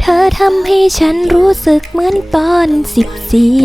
เธอทำให้ฉันรู้สึกเหมือนตอนสิบสี่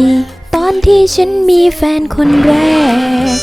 ตอนที่ฉันมีแฟนคนแรก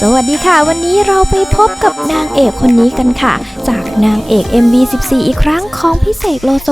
สวัสดีค่ะ วันนี้เราไปพบกับนางเอกคนนี้กันค่ะ จากนางเอก MV14 อีกครั้งของพิเศษโลโซ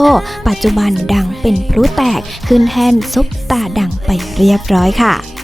ปัจจุบันดังเป็นพลุแตก ขึ้นแทนซุปตาดังไปเรียบร้อยค่ะ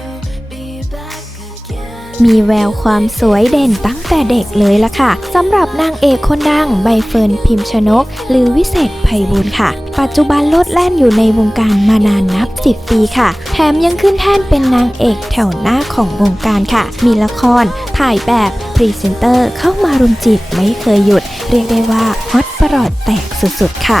มีแววความสวยเด่นตั้งแต่เด็กเลยละค่ะสำหรับนางเอกคนดังใบเฟิร์นพิมชนก หรือวิเศษไพบูลย์ค่ะ ปัจจุบันโลดแล่นอยู่ในวงการมานานนับ 10 ปีค่ะ แถมยังขึ้นแท่นเป็นนางเอกแถวหน้าของวงการค่ะ มีละคร ถ่ายแบบพรีเซนเตอร์เข้ามารุมจีบไม่เคยหยุด เรียกได้ว่าฮอตประหลอดแตกสุดๆค่ะ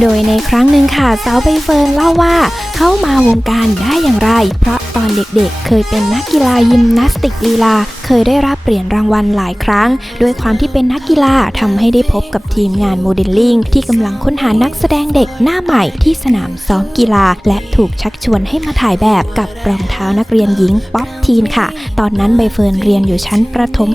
โดยในครั้งหนึ่งค่ะสาวใบเฟิร์นเล่าว่า เข้ามาวงการได้อย่างไร เพราะตอนเด็กๆ เคยเป็นนักกีฬายิมนาสติกลีลา เคยได้รับเหรียญรางวัลหลายครั้ง ด้วยความที่เป็นนักกีฬาทำให้ได้พบกับทีมงานโมเดลลิ่งที่กำลังค้นหานักแสดงเด็กหน้าใหม่ที่สนามซ้อมกีฬา และถูกชักชวนให้มาถ่ายแบบกับรองเท้านักเรียนหญิงป๊อปทีนค่ะ ตอนนั้นใบเฟิร์นเรียนอยู่ชั้นประถม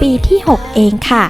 ปีที่ 6 เองค่ะ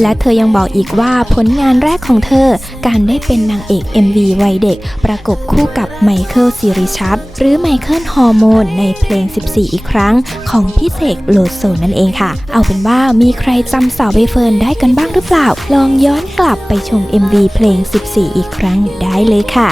และเธอยังบอกอีกว่าผลงานแรกของเธอ การได้เป็นนางเอก MV วัยเด็ก ประกบคู่กับไมเคิลซิริชับหรือไมเคิลฮอร์โมนในเพลง 14 อีกครั้ง ของพี่เสกโลโซนั่นเองค่ะ เอาเป็นว่ามีใครจำสาวใบเฟิร์นได้กันบ้างหรือเปล่า ลองย้อนกลับไปชม MV เพลง 14 อีกครั้งได้เลยค่ะ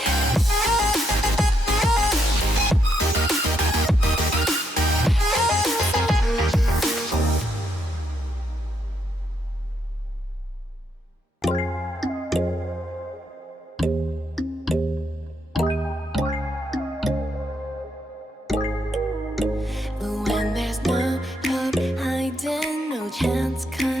it's kind